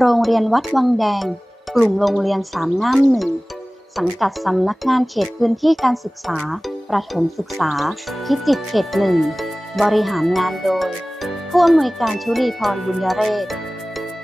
โรงเรียนวัดวังแดง กลุ่มโรงเรียนสามง่ามหนึ่ง สังกัดสำนักงานเขตพื้นที่การศึกษา ประถมศึกษา พิจิตรเขตหนึ่ง บริหารงานโดย ผู้อำนวยการชุลีพรบุญยเรศ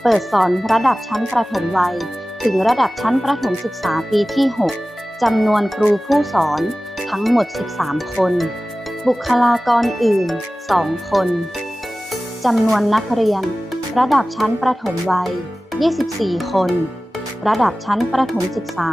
เปิดสอนระดับชั้นประถมวัย ถึงระดับชั้นประถมศึกษาปีที่ 6จำนวนครูผู้สอนทั้งหมด 13 คน บุคลากรอื่น 2 คนจำนวนนักเรียน ระดับชั้นประถมวัย 24 คน ระดับชั้นประถมศึกษา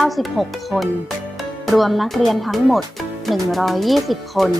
96 คน รวมนักเรียนทั้งหมด 120 คน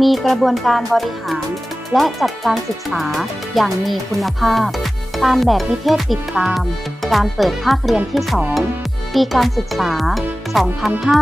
มีกระบวนการบริหารและจัดการศึกษาอย่างมีคุณภาพ ตามแบบนิเทศติดตาม การเปิดภาคเรียนที่ 2 ปีการศึกษา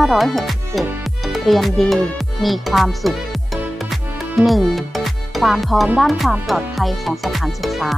2567 เรียนดีมีความสุข 1. ความพร้อมด้านความปลอดภัยของสถานศึกษา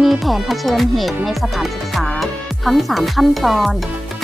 มีแผนเผชิญเหตุในสถานศึกษา ทั้ง 3 ขั้นตอน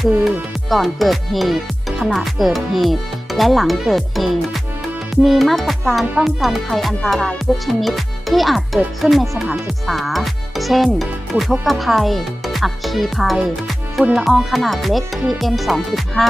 คือก่อนเกิดเหตุ ขณะเกิดเหตุ และหลังเกิดเหตุ มีมาตรการป้องกันภัยอันตรายทุกชนิดที่อาจเกิดขึ้นในสถานศึกษา เช่น อุทกภัย อัคคีภัย ฝุ่นละอองขนาดเล็ก PM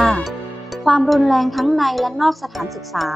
2.5 ความรุนแรงทั้งในและนอกสถานศึกษา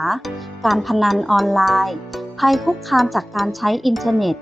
การพนันออนไลน์ ภัยคุกคามจากการใช้อินเทอร์เน็ต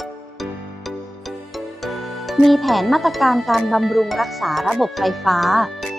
มีแผนมาตรการการบำรุงรักษาระบบไฟฟ้า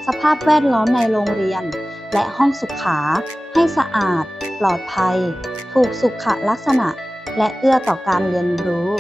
สภาพแวดล้อมในโรงเรียน และห้องสุขา ให้สะอาด ปลอดภัย ถูกสุขลักษณะ และเอื้อต่อการเรียนรู้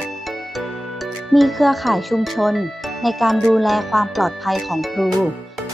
มีเครือข่ายชุมชน ในการดูแลความปลอดภัยของครู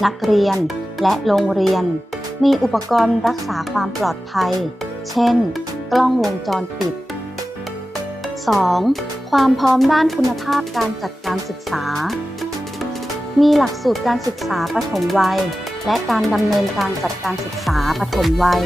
นักเรียน และโรงเรียน มีอุปกรณ์รักษาความปลอดภัย เช่น กล้องวงจรปิด 2. ความพร้อมด้านคุณภาพการจัดการศึกษา มีหลักสูตรการศึกษาปฐมวัย และการดำเนินการจัดการศึกษาปฐมวัย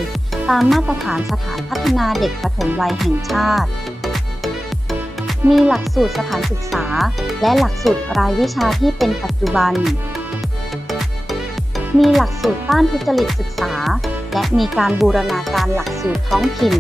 ตามมาตรฐานสถานพัฒนาเด็กปฐมวัยแห่งชาติ มีหลักสูตรสถานศึกษา และหลักสูตรรายวิชาที่เป็นปัจจุบัน มีหลักสูตรต้านทุจริตศึกษา และมีการบูรณาการหลักสูตรท้องถิ่น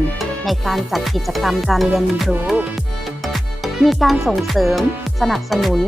ในการจัดกิจกรรมการเรียนรู้ มีการส่งเสริม สนับสนุน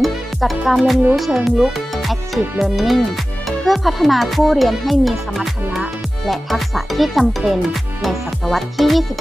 จัดการเรียนรู้เชิงลุก Active Learning เพื่อพัฒนาผู้เรียนให้มีสมรรถนะ และทักษะที่จำเป็นในศตวรรษที่ 21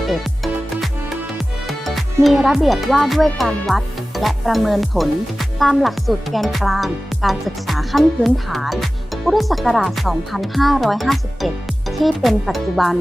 มีระเบียบว่าด้วยการวัดและประเมินผล ตามหลักสูตรแกนกลาง การศึกษาขั้นพื้นฐาน พุทธศักราช 2557 ที่เป็นปัจจุบัน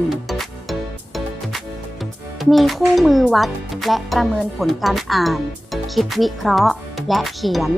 มีคู่มือวัดและประเมินผลการอ่าน คิดวิเคราะห์ และเขียน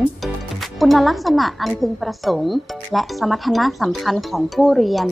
คุณลักษณะอันพึงประสงค์ และสมรรถนะสำคัญของผู้เรียน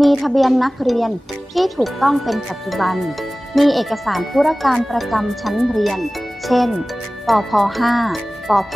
มีทะเบียนนักเรียนที่ถูกต้องเป็นปัจจุบัน มีเอกสารธุรการประจำชั้นเรียน เช่น ปพ 5 ปพ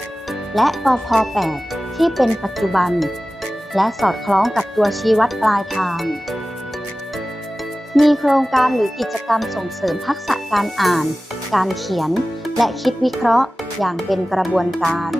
6 และปพ 8 ที่เป็นปัจจุบัน และสอดคล้องกับตัวชี้วัดปลายทาง มีโครงการหรือกิจกรรมส่งเสริมทักษะการอ่าน การเขียน และคิดวิเคราะห์อย่างเป็นกระบวนการ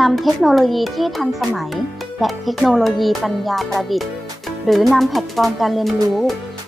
นำเทคโนโลยีที่ทันสมัย และเทคโนโลยีปัญญาประดิษฐ์ หรือนำแพลตฟอร์มการเรียนรู้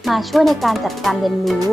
มาช่วยในการจัดการเรียนรู้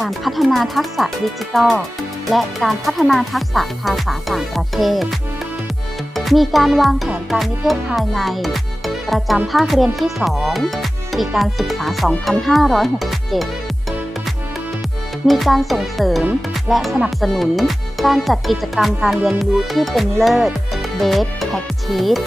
การพัฒนาทักษะดิจิทัล และการพัฒนาทักษะภาษาต่างประเทศ มีการวางแผนการนิเทศภายใน ประจำภาคเรียนที่ 2 ปีการศึกษา 2567 มีการส่งเสริมและสนับสนุน การจัดกิจกรรมการเรียนรู้ที่เป็นเลิศ Best Practice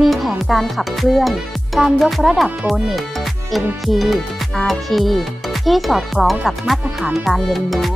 มีแผนการขับเคลื่อน การยกระดับ O-NET MT RT ที่สอดคล้องกับมาตรฐานการเรียนรู้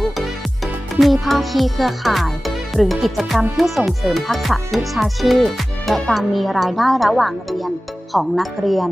มีภาคีเครือข่าย หรือกิจกรรมที่ส่งเสริมทักษะวิชาชีพ และการมีรายได้ระหว่างเรียนของนักเรียน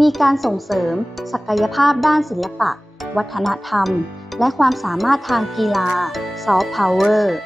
มีการส่งเสริมศักยภาพด้านศิลปะ วัฒนธรรม และความสามารถทางกีฬาซอฟต์พาวเวอร์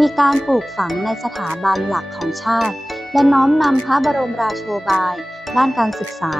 มีการปลูกฝังในสถาบันหลักของชาติ และน้อมนำพระบรมราโชบาย ด้านการศึกษา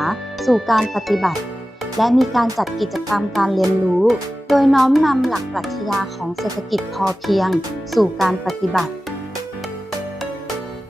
สู่การปฏิบัติ และมีการจัดกิจกรรมการเรียนรู้ โดยน้อมนำหลักปรัชญาของเศรษฐกิจพอเพียง สู่การปฏิบัติ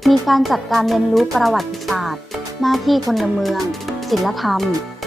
มีการจัดการเรียนรู้ประวัติศาสตร์ หน้าที่พลเมือง ศิลธรรม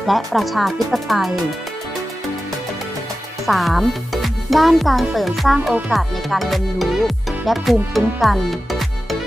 และประชาธิปไตย 3. ด้านการเสริมสร้างโอกาสในการเรียนรู้ และภูมิคุ้มกัน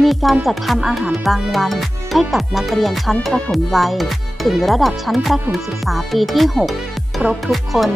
มีการจัดทำอาหารกลางวันให้กับนักเรียนชั้นประถมวัย ถึงระดับชั้นประถมศึกษาปีที่ 6 ครบทุกคน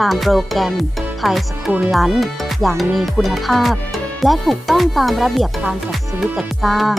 ตามโปรแกรมไทยสคูลลันอย่างมีคุณภาพ และถูกต้องตามระเบียบการจัดซื้อจัดจ้าง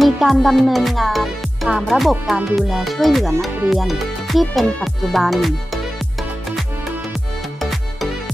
มีการดำเนินงานตามระบบการดูแลช่วยเหลือนักเรียนที่เป็นปัจจุบัน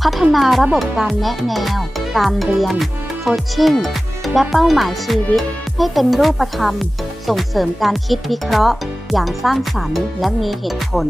พัฒนาระบบการแนะแนว การเรียน โคชชิ่ง และเป้าหมายชีวิตให้เป็นรูปธรรม ส่งเสริมการคิดวิเคราะห์ อย่างสร้างสรรค์และมีเหตุผล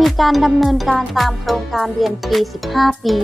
มีการดำเนินการตามโครงการเรียนฟรี 15 ปี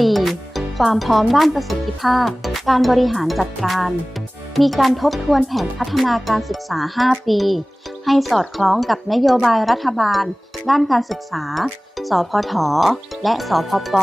4. ความพร้อมด้านประสิทธิภาพ การบริหารจัดการ มีการทบทวนแผนพัฒนาการศึกษา 5 ปี ให้สอดคล้องกับนโยบายรัฐบาล ด้านการศึกษา สพท และสพป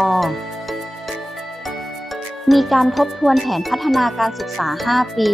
มีการทบทวนแผนพัฒนาการศึกษา 5 ปี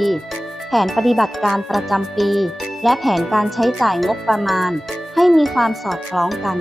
ผนปฏิบัติการประจำปี และแผนการใช้จ่ายงบประมาณ ให้มีความสอดคล้องกัน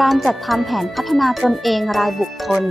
การจัดทำแผนพัฒนาตนเองรายบุคคล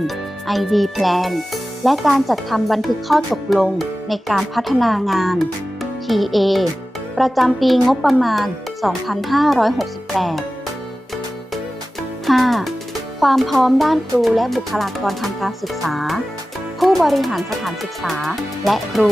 ID Plan และการจัดทำบันทึกข้อตกลงในการพัฒนางาน TA ประจำปีงบประมาณ 2568 5. ความพร้อมด้านครูและบุคลากรทางการศึกษา ผู้บริหารสถานศึกษาและครู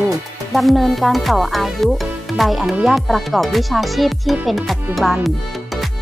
ดำเนินการต่ออายุ ใบอนุญาตประกอบวิชาชีพที่เป็นปัจจุบัน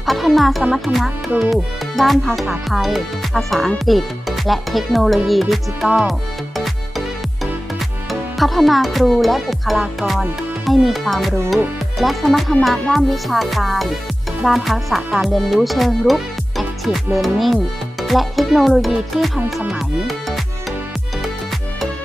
พัฒนาสมรรถนะครู ด้านภาษาไทย ภาษาอังกฤษ และเทคโนโลยีดิจิทัล พัฒนาครูและบุคลากร ให้มีความรู้ และสมรรถนะด้านวิชาการ ด้านทักษะการเรียนรู้เชิงรุก Active Learning และเทคโนโลยีที่ทันสมัย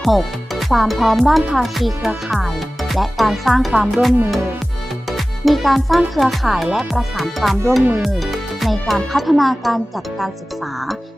6. ความพร้อมด้านภาคีเครือข่าย และการสร้างความร่วมมือ มีการสร้างเครือข่ายและประสานความร่วมมือ ในการพัฒนาการจัดการศึกษา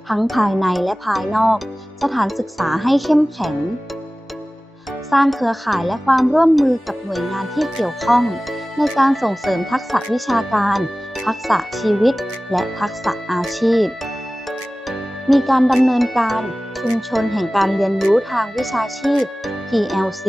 ทั้งภายในและภายนอก สถานศึกษาให้เข้มแข็ง สร้างเครือข่ายและความร่วมมือกับหน่วยงานที่เกี่ยวข้อง ในการส่งเสริมทักษะวิชาการ ทักษะชีวิต และทักษะอาชีพ มีการดำเนินการ ชุมชนแห่งการเรียนรู้ทางวิชาชีพ PLC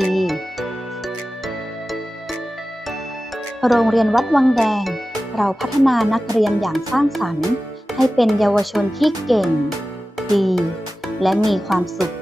โรงเรียนวัดวังแดง เราพัฒนานักเรียนอย่างสร้างสรรค์ ให้เป็นเยาวชนที่เก่ง ดี และมีความสุข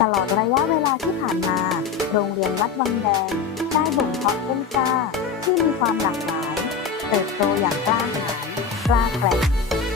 ตลอดระยะเวลาที่ผ่านมา โรงเรียนวัดวังแดง ได้บ่มเพาะต้นกล้าที่มีความหลากหลาย เติบโตอย่างกล้าหาญกล้าแกร่ง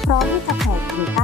พร้อมที่จะแผ่กิ่งก้านสาขาเพื่อเติบโต